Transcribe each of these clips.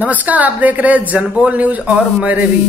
नमस्कार, आप देख रहे हैं जनबोल न्यूज़ और मेरे भी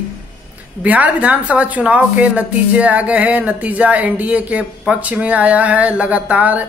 बिहार विधानसभा चुनाव के नतीजे आ गए हैं। नतीजा एनडीए के पक्ष में आया है। लगातार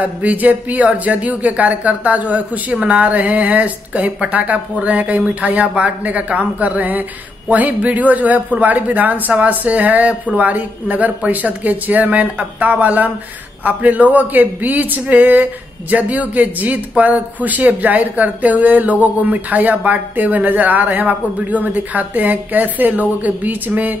बीजेपी और जदयू के कार्यकर्ता जो है खुशी मना रहे हैं। कहीं पटाखा फोड़ रहे हैं, कहीं मिठाइयाँ बांटने का काम कर रहे हैं। वहीं वीडियो जो है फुलवाड़ी विधानसभा से है। फुलवाड़ी नगर परिषद के चेयरमैन अफ्ताब आलम अपने लोगों के बीच में जदयू के जीत पर खुशी ज़ाहिर करते हुए लोगों को मिठाइयाँ बांटते हुए नज़र आ रहे हैं। हम आपको वीडियो में दिखाते हैं कैसे लोगों के बीच में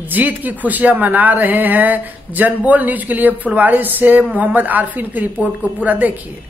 जीत की खुशियाँ मना रहे हैं। जनबोल न्यूज़ के लिए फुलवारी से मोहम्मद आरफिन की रिपोर्ट को पूरा देखिए।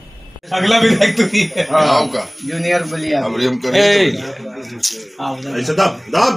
अगला विधायक तो ही है। गाँव का। जूनियर बलिया अब हम करें ऐसा दब दब।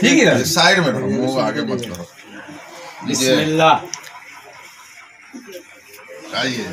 ठीक ही। साइड में रहो आगे मत करो। बिस्मिल्लाह। आइए।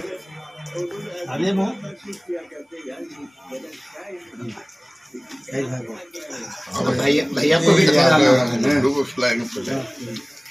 भैया भैया को भी है पहले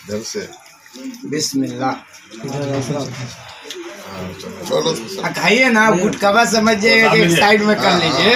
इधर से। बिस्मिल्लाह। हाँ, खाइए ना गुटकावा समझिएगा कि साइड में कर लीजिए।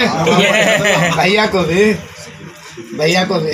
भैया को भी। भैया को भी।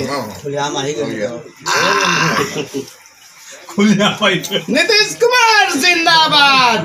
हाँ, हो गया खुल जा फाइट नीतीश कुमार जिंदाबाद।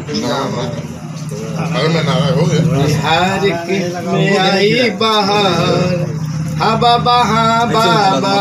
घर में नारा हो गया बिहार की में आई बहार हाँ बाबा हाँ बाबा।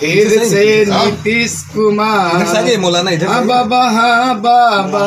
फिर से नीतीश कुमार मौलाना इधर। हाँ बाबा।